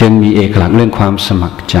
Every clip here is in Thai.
จึงมีเอกลักษณ์เรื่องความสมัครใจ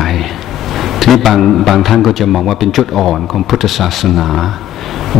ทีนี้บางบางท่านก็จะมองว่าเป็นจุดอ่อนของพุทธศาสนา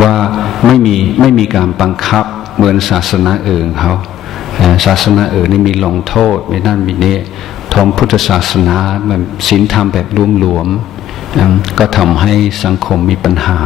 ว่าไม่มีไม่มีการบังคับเหมือนศาสนาอื่นเขาศาสนาอื่นนี่มีลงโทษมีนั่นมีนี่ทองพุทธศาสนามันศีลธรรมแบบรวมๆอืมก็ทำให้สังคมมีปัญหา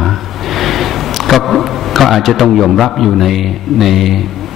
ก็ก็อาจจะต้องยอมรับอยู่ในใน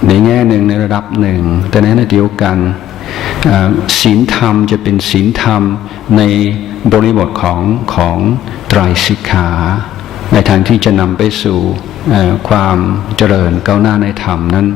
ในแง่หนึ่งในระดับหนึ่ง แต่ในขณะเดียวกัน ศีลธรรมจะเป็นศีลธรรมในบริบทของของไตรสิกขา ในทางที่จะนำไปสู่ความเจริญก้าวหน้าในธรรมนั้น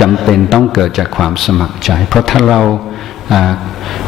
จำเป็นต้องเกิดจากความสมัครใจ เพราะถ้าเรา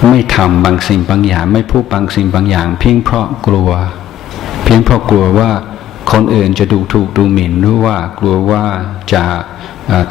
ไม่ทำบางสิ่งบางอย่าง ไม่พูดบางสิ่งบางอย่าง เพียงเพราะกลัว เพียงเพราะกลัวว่าคนอื่นจะดูถูกดูหมิ่นหรือว่ากลัวว่าจะ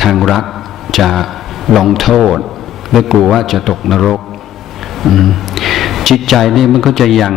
ทางรัฐจะลงโทษ หรือกลัวว่าจะตกนรกจิตใจนี่มันก็จะยัง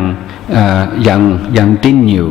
ยังยังดิ้นอยู่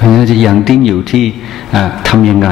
มันจะยังดิ้นอยู่ที่ทำยังไง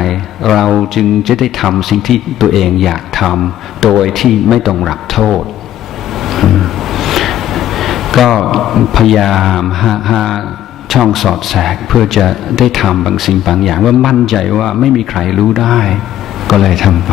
เราจึงจะได้ทำสิ่งที่ตัวเองอยากทำโดยที่ไม่ต้องรับโทษ ก็พยายามหาหาช่องสอดแสกเพื่อจะได้ทำบางสิ่งบางอย่าง ว่ามั่นใจว่าไม่มีใครรู้ได้ ก็เลยทำไป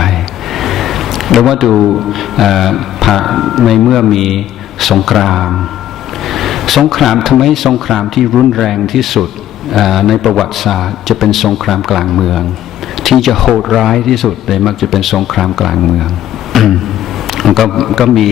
แล้วว่าดูเอ่อพระในเมื่อมีสงคราม สงครามทำไมสงครามที่รุนแรงที่สุดในประวัติศาสตร์ จะเป็นสงครามกลางเมือง ที่จะโหดร้ายที่สุดเลยมักจะเป็นสงครามกลางเมืองมันก็ก็มี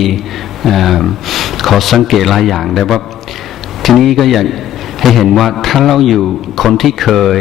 อขอสังเกตหลายอย่างได้ว่าทีนี้ก็อยากให้เห็นว่าถ้าเราอยู่คนที่เคย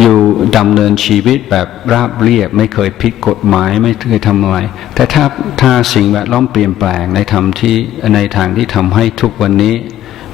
อยู่ดำเนินชีวิตแบบราบเรียบ ไม่เคยผิดกฎหมายไม่เคยทำอะไร แต่ถ้าถ้าสิ่งแวดล้อมเปลี่ยนแปลงในทำที่ในทางที่ทำให้ทุกวันนี้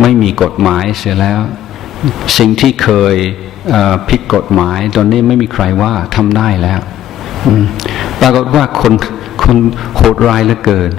ไม่มีกฎหมายเสียแล้ว สิ่งที่เคยผิดกฎหมาย ตอนนี้ไม่มีใครว่าทำได้แล้วปรากฏว่าคนคนโหดร้ายเหลือเกิน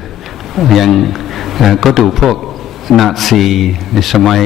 อย่างเอ่อก็ดูพวกนาซีในสมัย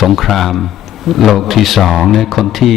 สงคราม โลกที่สองเนี่ยคนที่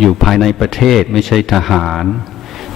อยู่ภายในประเทศไม่ใช่ทหาร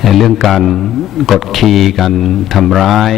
เอ่อเรื่องการกดขี่การทำร้าย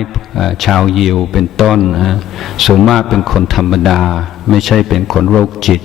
ชาวยิวเป็นต้นนะฮะส่วนมากเป็นคนธรรมดา ไม่ใช่เป็นคนโรคจิต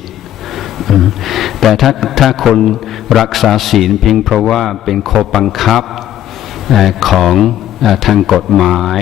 แต่ถ้าถ้าคนรักษาศีลเพียงเพราะว่าเป็นโคบังคับของทางกฎหมาย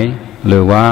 หรือว่า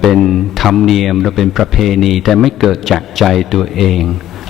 เป็นธรรมเนียมหรือเป็นประเพณี แต่ไม่เกิดจากใจตัวเอง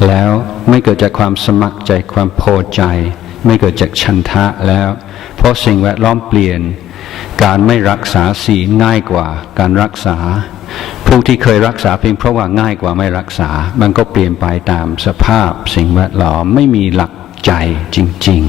แล้วไม่เกิดจากความสมัครใจความพอใจ ไม่เกิดจากชันทะแล้ว เพราะสิ่งแวดล้อมเปลี่ยน การไม่รักษาศีลง่ายกว่าการรักษา ผู้ที่เคยรักษาเพียงเพราะว่าง่ายกว่าไม่รักษา มันก็เปลี่ยนไปตามสภาพสิ่งแวดล้อมไม่มีหลักใจจริง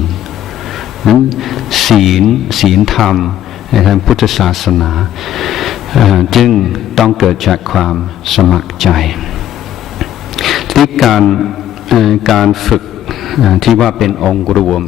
ๆนั้นศีลศีลธรรมในทางพุทธศาสนา จึงต้องเกิดจากความสมัครใจ ที่การการฝึกที่ว่าเป็นองค์รวม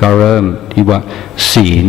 ก็เริ่มที่ว่าศีล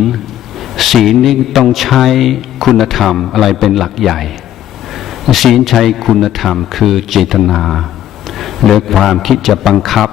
ศีลนี่ต้องใช้คุณธรรมอะไรเป็นหลักใหญ่ ศีลใช้คุณธรรมคือเจตนาหรือความคิดจะบังคับ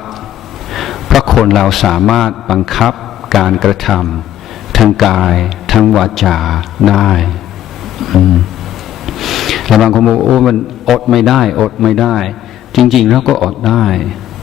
เพราะคนเราสามารถบังคับการกระทำทั้งกายทั้งวาจาได้แล้วบางคนบอกโอ้มันอดไม่ได้ อดไม่ได้ จริง ๆ แล้วก็อดได้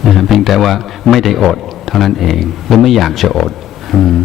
นะเพียงแต่ว่าไม่ได้อดเท่านั้นเองหรือไม่อยากจะอดอืม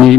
นี่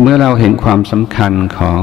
เมื่อเราเห็นความสำคัญของ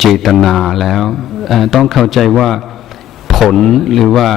เจตนาแล้วต้องเข้าใจว่าผลหรือว่า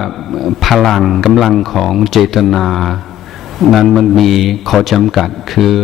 พลังกำลังของเจตนา นั้นมันมีข้อจำกัดคือ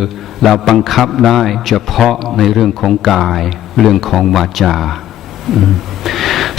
เราบังคับได้เฉพาะในเรื่องของกาย เรื่องของวาจา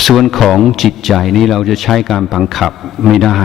ส่วนของจิตใจนี้เราจะใช้การบังคับไม่ได้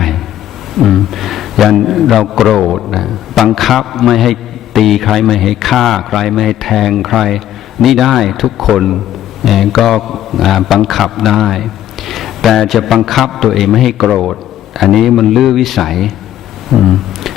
อย่างเราโกรธนะบังคับไม่ให้ตีใครไม่ให้ฆ่าใครไม่ให้แทงใคร นี่ได้ทุกคนก็บังคับได้ แต่จะบังคับตัวเองไม่ให้โกรธ อันนี้มันเลื่อวิสัย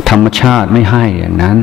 ธรรมชาติไม่ให้อย่างนั้น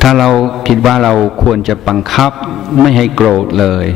ถ้าเราคิดว่าเราควรจะบังคับไม่ให้โกรธเลย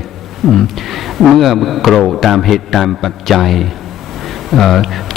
เมื่อโกรธตามเหตุตามปัจจัย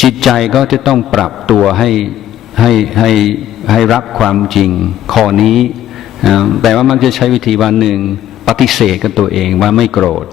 จิตใจก็จะต้องปรับตัวให้ให้ให้ให้รับความจริงข้อนี้ แต่ว่ามักจะใช้วิธีว่าหนึ่งปฏิเสธกับตัวเองว่าไม่โกรธ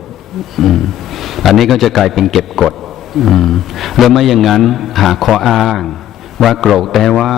อันนี้ก็จะกลายเป็นเก็บกดอืมหรือไม่อย่างนั้นหาข้ออ้าง ว่าโกรธแต่ว่า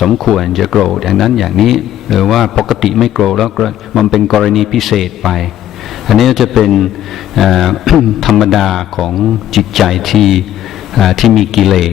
สมควรจะโกรธอย่างนั้นอย่างนี้ หรือว่าปกติไม่โกรธแล้วมันเป็นกรณีพิเศษไป อันนี้จะเป็นธรรมดาของจิตใจที่ที่มีกิเลส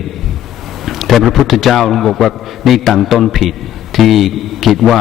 แต่พระพุทธเจ้าบอกว่านี่ตั้งต้นผิดที่คิดว่า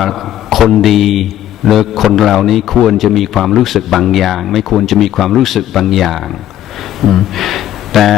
คนดีหรือคนเรานี้ควรจะมีความรู้สึกบางอย่าง ไม่ควรจะมีความรู้สึกบางอย่างแต่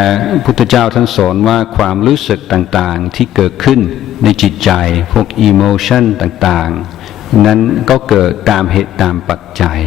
พุทธเจ้าท่านสอนว่าความรู้สึกต่างๆที่เกิดขึ้นในจิตใจ พวกอิโมชันต่างๆ นั้นก็เกิดตามเหตุตามปัจจัย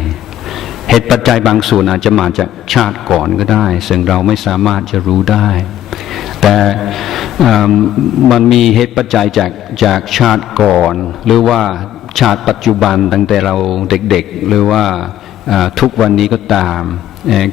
เหตุปัจจัยบางส่วนอาจจะมาจากชาติก่อนก็ได้ ซึ่งเราไม่สามารถจะรู้ได้ แต่มันมีเหตุปัจจัยจากจากชาติก่อน หรือว่าชาติปัจจุบันตั้งแต่เราเด็กๆ หรือว่าทุกวันนี้ก็ตาม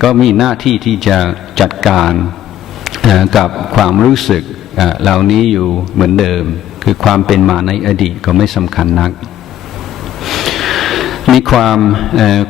ก็มีหน้าที่ที่จะจัดการกับความรู้สึกเหล่านี้อยู่เหมือนเดิม คือความเป็นมาในอดีตก็ไม่สำคัญนัก มีความ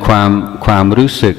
ความความรู้สึก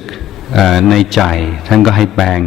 ในใจ ท่านก็ให้แบ่ง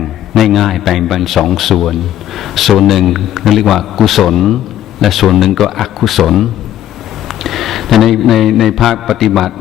ง่ายๆแบ่งเป็นสองส่วน ส่วนหนึ่งเรียกว่ากุศล และส่วนหนึ่งก็อกุศลแต่ในในในภาคปฏิบัติ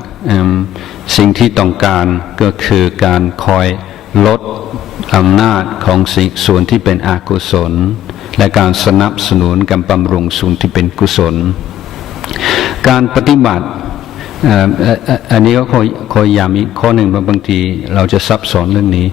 สิ่งที่ต้องการก็คือการคอยลดอำนาจของสิ่งส่วนที่เป็นอกุศล และการสนับสนุนการบำรุงส่วนที่เป็นกุศล การปฏิบัติ อันนี้ก็ขอขอย้ำอีกข้อหนึ่งบางทีเราจะซับซ้อนเรื่องนี้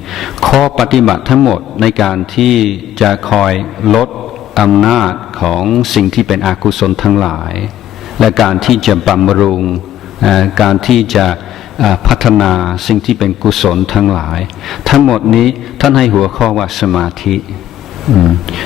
ข้อปฏิบัติทั้งหมดในการที่จะคอยลดอำนาจของสิ่งที่เป็นอกุศลทั้งหลาย และการที่จะบำรุงการที่จะพัฒนาสิ่งที่เป็นกุศลทั้งหลาย ทั้งหมดนี้ท่านให้หัวข้อว่าสมาธิ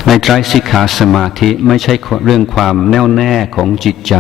ในไตรสิกขาสมาธิไม่ใช่เรื่องความแน่วแน่ของจิตใจ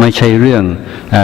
ไม่ใช่เรื่องอ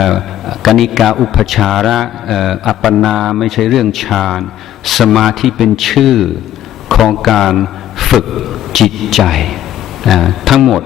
กนิกาอุปชาระอัปปนาไม่ใช่เรื่องฌานสมาธิเป็นชื่อของการฝึกจิตใจทั้งหมด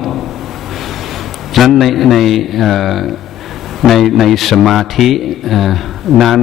นั้นในในในในสมาธินั้น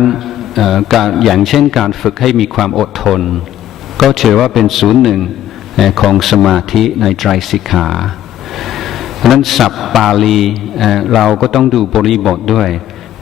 เอ่อการอย่างเช่นการฝึกให้มีความอดทน ก็ถือว่าเป็นศูนย์หนึ่งของสมาธิในไตรสิกขาะนั้นศัพท์ปาลีเราก็ต้องดูบริบทด้วย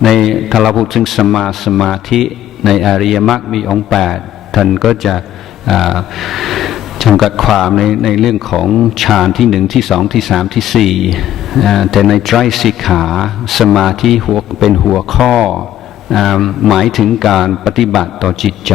ในถ้าราพูดถึงสมาสมาธิในอริยมรรคมีองค์แปดท่านก็จะจำกัดความในในเรื่องของฌานที่หนึ่งที่สองที่สามที่สี่แต่ในไตรสิกขาสมาธิหัวเป็นหัวข้ออหมายถึงการปฏิบัติต่อจิตใจ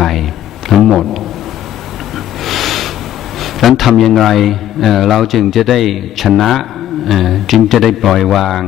ทั้งหมดดังนั้นทำอย่างไรเราจึงจะได้ชนะ จึงจะได้ปล่อยวาง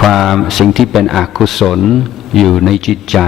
ความสิ่งที่เป็นอกุศลอยู่ในจิตใจ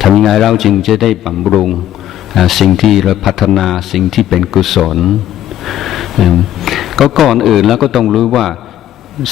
ทำยังไงเราจึงจะได้บำรุงสิ่งที่เราพัฒนาสิ่งที่เป็นกุศล ก็ก่อนอื่นแล้วก็ต้องรู้ว่า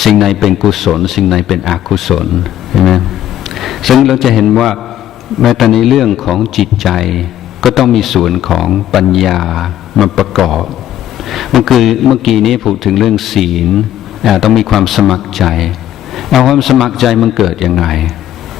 สิ่งไหนเป็นกุศล สิ่งไหนเป็นอกุศลใช่ไหมซึ่งเราจะเห็นว่าแม้แต่ในเรื่องของจิตใจ ก็ต้องมีส่วนของปัญญามาประกอบ มันคือเมื่อกี้นี้พูดถึงเรื่องศีลต้องมีความสมัครใจเอาความสมัครใจมันเกิดยังไง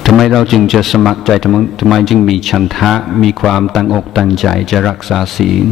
ทำไมเราจึงจะสมัครใจทำไมทำไมจึงมีชันทะมีความตั้งอกตั้งใจจะรักษาศีล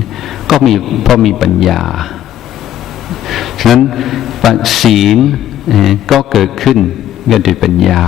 ก็มีเพราะมีปัญญาฉะนั้นศีลก็เกิดขึ้นก็ด้วยปัญญา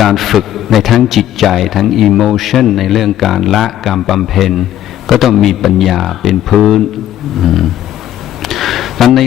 การฝึกในทั้งจิตใจทั้งอิโมชันในเรื่องการละการบำเพ็ญ ก็ต้องมีปัญญาเป็นพื้นอืมนั้นใน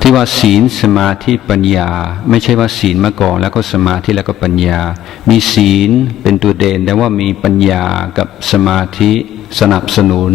ที่ว่าศีลสมาธิปัญญา ไม่ใช่ว่าศีลมาก่อน แล้วก็สมาธิแล้วก็ปัญญา มีศีลเป็นตัวเด่นแต่ว่ามีปัญญากับสมาธิสนับสนุน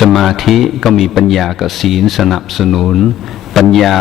สมาธิก็มีปัญญากับศีลสนับสนุน ปัญญา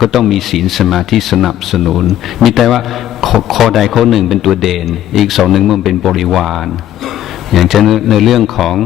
ก็ต้องมีศีลสมาธิสนับสนุน มีแต่ว่าข้อข้อใดข้อหนึ่งเป็นตัวเด่น อีกสองหนึ่งมันเป็นบริวาร อย่างเช่นในเรื่องของ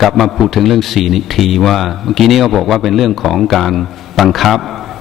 กลับมาพูดถึงเรื่องสีนิทีว่า เมื่อกี้นี้ก็บอกว่าเป็นเรื่องของการบังคับ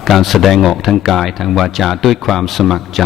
การแสดงออกทางกายทางวาจาด้วยความสมัครใจ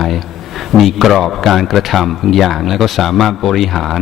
มีกรอบการกระทำบางอย่าง แล้วก็สามารถบริหาร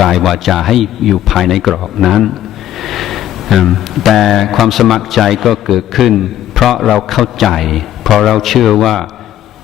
กายวาจาให้อยู่ภายในกรอบนั้น แต่ความสมัครใจก็เกิดขึ้น เพราะเราเข้าใจ เพราะเราเชื่อว่า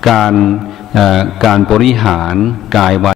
การการบริหารกายวา